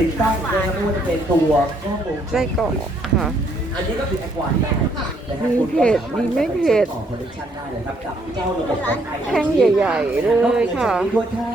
ติดตั้งนะครับไม่ว่าจะเป็นตัวกล้องวงจรไส้กรอกค่ะ อันนี้ก็คือแอควันได้นะฮะมีคุณเพก็จสาารถมีไม่เพจต่อคอนเนคชั่นได้เลยครับกับเจ้าระบบของ IoT แท่งใหญ่ๆเลยค่ะ นอกจากนี้ด้วยถ้า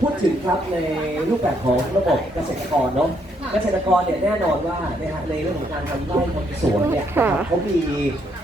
พูดถึงครับในรูปแบบของระบบเกษตรกรเนาะเกษตรกรเนี่ยแน่นอนว่านะฮะในเรื่องของการทำไร่ทำสวนเนี่ยค่ะ เขามี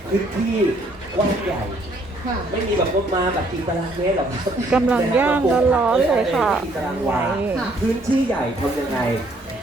พื้นที่กว้างใหญ่ ค่ะ ไม่มีแบบรถมาแบบกี่ตารางเมตรหรอกครับกำลังย่างร้อนๆเลยค่ะ กี่ตารางวานี่พื้นที่ใหญ่ทำยังไง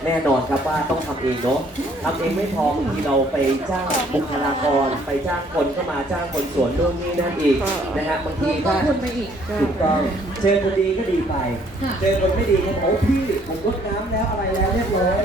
แน่นอนครับว่าต้องทำเองเนาะทำเองไม่พอบางทีเราไปจ้างบุคลากร ไปจ้างคนเข้ามาจ้างคนสวนนู่นนี่นั่นอีกค่ะนะฮะบางทีเพิ่มต้ถ้า นทุนไปอีก ถูกต้องเจอคนดีก็ดีไป ค่ะ เจอคนไม่ดีก็บอกว่าพี่ผมรดน้ำแล้วอะไรแล้วเรียบร้อย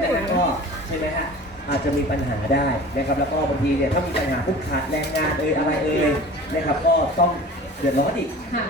นะฮะก็ใช่ไหมฮะอาจจะมีปัญหาได้นะครับแล้วก็บางทีเนี่ยถ้ามีปัญหาพวกขาดแรงงานเอ่ยอะไรเอ่ย นะครับ ก็ต้องเดือดร้อนอีกค่ะ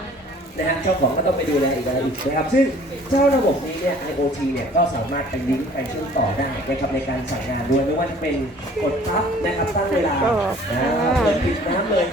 นะฮะเจ้าของก็ต้องไปดูแลอีกอะไรอีกนะครับ ซึ่งเจ้าระบบนี้เนี่ย IoT เนี่ยก็สามารถไปลิงก์ไปเชื่อมต่อได้นะครับในการสั่งงานด้วยไม่ว่าจะเป็นกดทับนะครับตั้งเวลาก็อ่าเปิดปิดน้ำเลย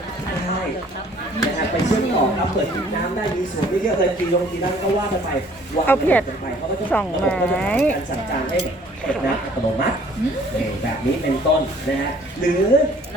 ได้นะฮะไปเชื่อมต่อครับเปิดปิดน้ำได้มีส่วนเยอะๆเลยกี่ลงกี่นั่นก็ว่ากันไปวางเอาเพจกันไปเขาก็จะส่องระบบก็จะไม้ทำการสั่งการให้เปิดน้ำอัตโนมัติ นี่แบบนี้เป็นต้นนะฮะหรือ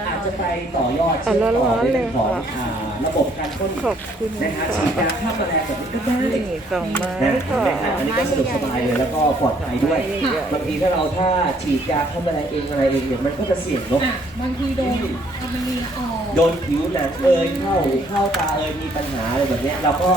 อาจจะไปต่อยอดเชื่อมต่อในเรื่องของอ่าระบบการพ่นขอบคุณนะฮะค่ะฉีดยาฆ่าแมลงแบบนี้ก็ได้นี่สองไม้นะค่ะนะฮะอันนี้ก็สะดวกสบายเลยแล้วก็ปลอดภัยด้วยค่ะบางทีถ้าเราถ้าฉีดยาฆ่าแมลงเองอะไรเองเนี่ยมันก็จะเสี่ยงเนาะ อะบางทีโดนทำมันมีละออกโดนผิวหนังเอยเข้าหูเข้าตาเอยมีปัญหาอะไรแบบเนี้ยเราก็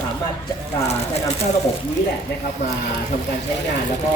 สามารถจะจะนำเจ้าระบบนี้แหละนะครับ มาทำการใช้งานแล้วก็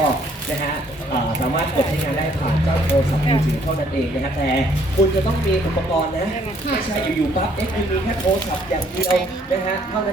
นะฮะอ่าสามารถกดใช้งานได้ผ่านเจ้าโทรศัพท์มือถือเท่านั้นเองนะครับแต่คุณจะต้องมีอุปกรณ์นะไม่ใช่อยู่ๆปั๊บเอ๊ะคุณมีแค่โทรศัพท์อย่างเดียวนะฮะเท่านั้น